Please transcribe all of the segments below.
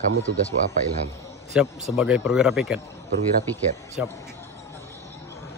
Kamu tugasmu apa Ilham? Siap sebagai perwira piket. Perwira piket. Siap.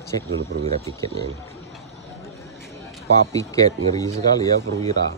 Cek dulu perwira piketnya ini. Pak piket ngeri sekali ya perwira.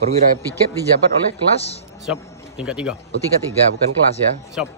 Perwira piket dijabat oleh kelas Siap. Tingkat tiga. oh, tingkat tiga bukan kelas ya. Siap.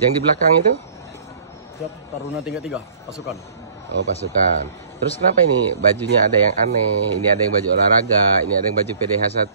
Yang di belakang itu Siap. Taruna tingkat tiga. Pasukan. oh pasukan. Terus kenapa ini bajunya ada yang aneh? Ini ada yang baju olahraga, ini ada yang baju PDH 1.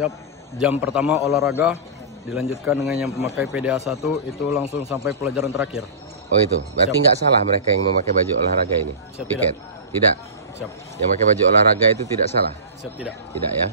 Siap. Jam pertama olahraga dilanjutkan dengan yang memakai PDA 1 itu langsung sampai pelajaran terakhir. Oh itu, berarti nggak salah mereka yang memakai baju olahraga ini? Siap, Piket? Tidak. Siap. Yang pakai baju olahraga itu tidak salah? Siap tidak. Tidak ya.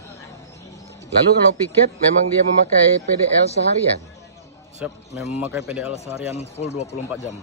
Lalu kalau piket memang dia memakai PDL seharian? Siap. Memang memakai PDL seharian full 24 jam.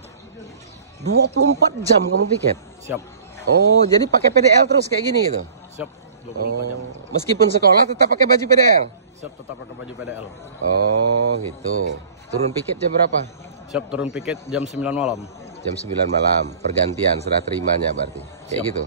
24 jam kamu piket? Siap. Oh, jadi pakai PDL terus kayak gini gitu? Siap. 24 jam. Oh, meskipun sekolah tetap pakai baju PDL? Siap tetap pakai baju PDL. Oh, gitu. Turun piket jam berapa? Siap turun piket jam 9 malam. Jam 9 malam, pergantian serah terimanya berarti. Kayak Siap. gitu.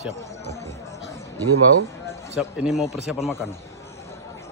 Siap. Oke. Ini mau Siap. Ini mau persiapan makan.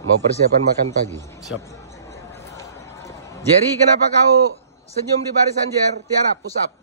mau persiapan makan pagi. Siap. Jerry, kenapa kau senyum di barisan Jer? Tiara, push up.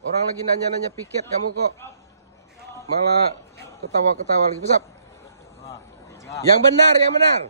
Orang lagi nanya-nanya piket, kamu kok malah ketawa-ketawa lagi. Push up. Yang benar, yang benar.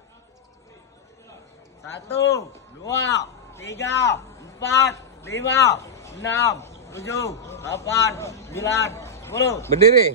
Satu, dua, tiga, empat, lima, enam, tujuh, delapan, sembilan, sepuluh. Berdiri.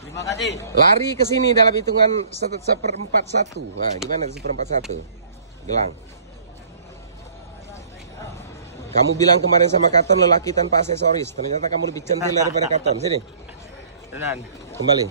Terima kasih. Lari ke sini dalam hitungan se- seperempat satu. Nah, gimana seperempat satu? Gelang. Kamu bilang kemarin sama Katon lelaki tanpa aksesoris. Ternyata kamu lebih centil daripada Katon. Sini, Tenan. kembali.